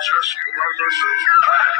Just you and me.